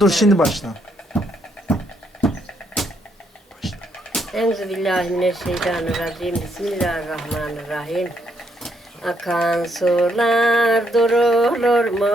Dur şimdi başla. Euzubillahimineşşeytanirracim. Bismillahirrahmanirrahim. Akan sular durulur mu?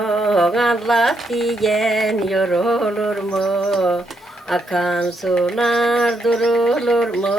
Allah diyen yorulur mu? Akan sular durulur mu?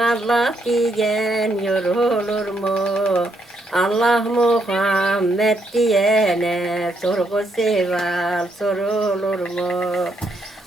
Allah diyen yorulur mu? Allah Muhammed diyene sorgu seval sorulur mu?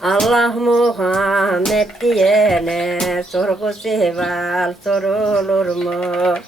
Allah Muhammed diyene sorgu seval sorulur mu?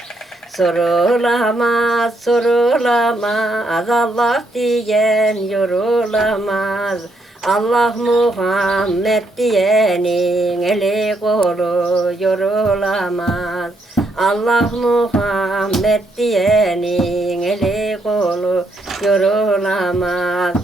Sorulamaz, sorulamaz, Allah diyen yorulamaz. Allah Muhammed diyenin eli kolu yorulamaz. Allah Muhammed diyenin eli kolu yorulamaz.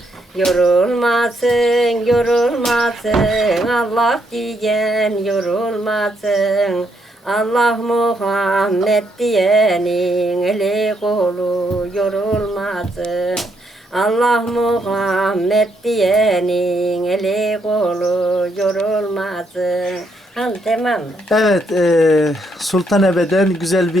Yorulmasın, yorulmasın, Allah diyen yorulmasın. Allah Muhammed diyenin eli kolu yorulmasın. Allah Muhammed diyenin eli kolu yorulmasın. Han tamam mı? Evet, e, Sultan Ebe'den güzel bir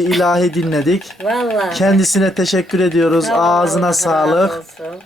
ilahi dinledik. Vallahi. Kendisine teşekkür ediyoruz. Allah Ağzına sağlık. olsun.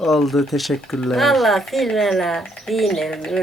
Oldu, teşekkürler. Allah silmela dinelim